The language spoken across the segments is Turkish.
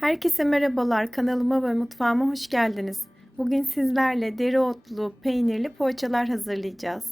Herkese merhabalar. Kanalıma ve mutfağıma hoş geldiniz. Bugün sizlerle dereotlu, peynirli poğaçalar hazırlayacağız.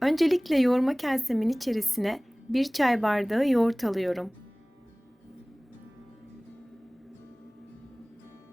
Öncelikle yoğurma kasemin içerisine bir çay bardağı yoğurt alıyorum.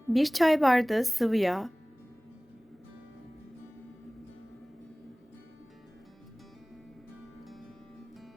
Bir çay bardağı sıvı yağ,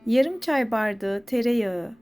yarım çay bardağı tereyağı,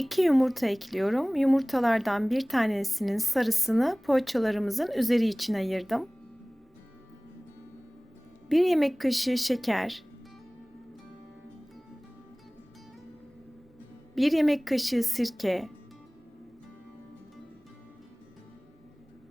2 yumurta ekliyorum. Yumurtalardan bir tanesinin sarısını poğaçalarımızın üzeri için ayırdım. 1 yemek kaşığı şeker. 1 yemek kaşığı sirke.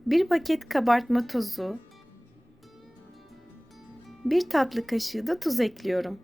1 paket kabartma tozu. 1 tatlı kaşığı da tuz ekliyorum.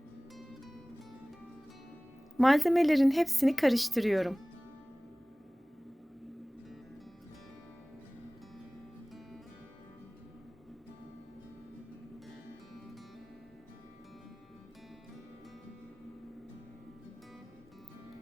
Malzemelerin hepsini karıştırıyorum.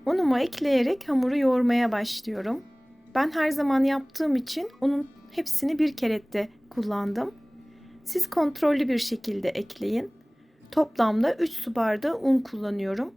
Unumu ekleyerek hamuru yoğurmaya başlıyorum. Ben her zaman yaptığım için unun hepsini bir kerette kullandım. Siz kontrollü bir şekilde ekleyin. Toplamda 3 su bardağı un kullanıyorum.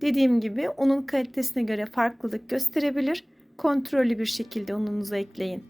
Dediğim gibi unun kalitesine göre farklılık gösterebilir. Kontrollü bir şekilde ununuzu ekleyin.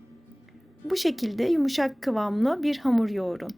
Bu şekilde yumuşak kıvamlı bir hamur yoğurun.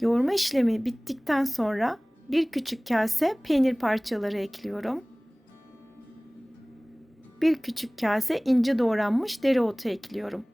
Yoğurma işlemi bittikten sonra bir küçük kase peynir parçaları ekliyorum. Bir küçük kase ince doğranmış dereotu ekliyorum.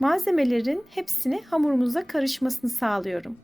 Malzemelerin hepsini hamurumuza karışmasını sağlıyorum.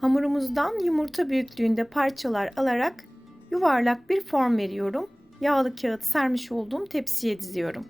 Hamurumuzdan yumurta büyüklüğünde parçalar alarak yuvarlak bir form veriyorum yağlı kağıt sermiş olduğum tepsiye diziyorum.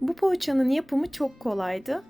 Bu poğaçanın yapımı çok kolaydı.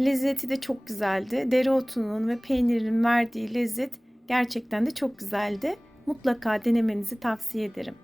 Lezzeti de çok güzeldi. Dereotunun ve peynirin verdiği lezzet gerçekten de çok güzeldi. Mutlaka denemenizi tavsiye ederim.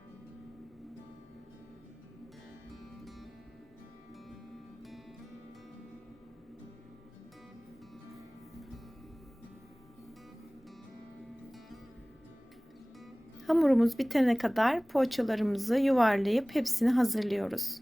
Hamurumuz bitene kadar poğaçalarımızı yuvarlayıp hepsini hazırlıyoruz.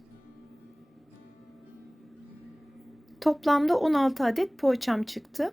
Toplamda 16 adet poğaçam çıktı.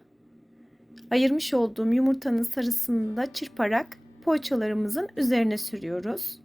Ayırmış olduğum yumurtanın sarısını da çırparak poğaçalarımızın üzerine sürüyoruz.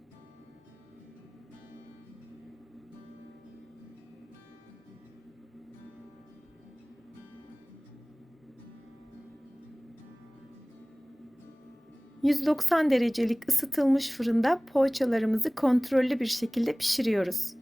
190 derecelik ısıtılmış fırında poğaçalarımızı kontrollü bir şekilde pişiriyoruz.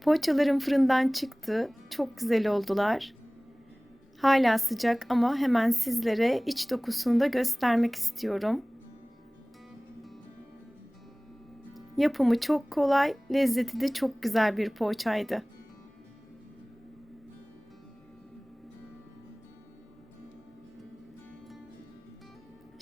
Poğaçalarım fırından çıktı. Çok güzel oldular. Hala sıcak ama hemen sizlere iç dokusunu da göstermek istiyorum. Yapımı çok kolay, lezzeti de çok güzel bir poğaçaydı.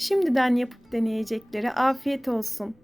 Şimdiden yapıp deneyeceklere afiyet olsun.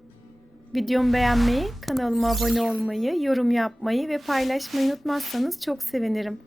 Videomu beğenmeyi, kanalıma abone olmayı, yorum yapmayı ve paylaşmayı unutmazsanız çok sevinirim.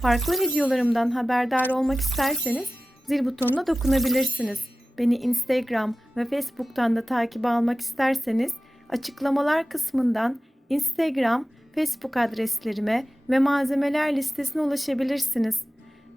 Farklı videolarımdan haberdar olmak isterseniz zil butonuna dokunabilirsiniz. Beni Instagram ve Facebook'tan da takip almak isterseniz açıklamalar kısmından Instagram, Facebook adreslerime ve malzemeler listesine ulaşabilirsiniz.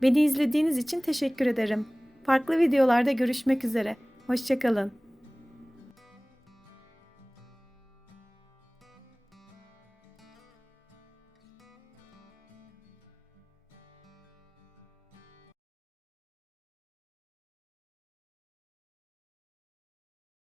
Beni izlediğiniz için teşekkür ederim. Farklı videolarda görüşmek üzere. Hoşçakalın.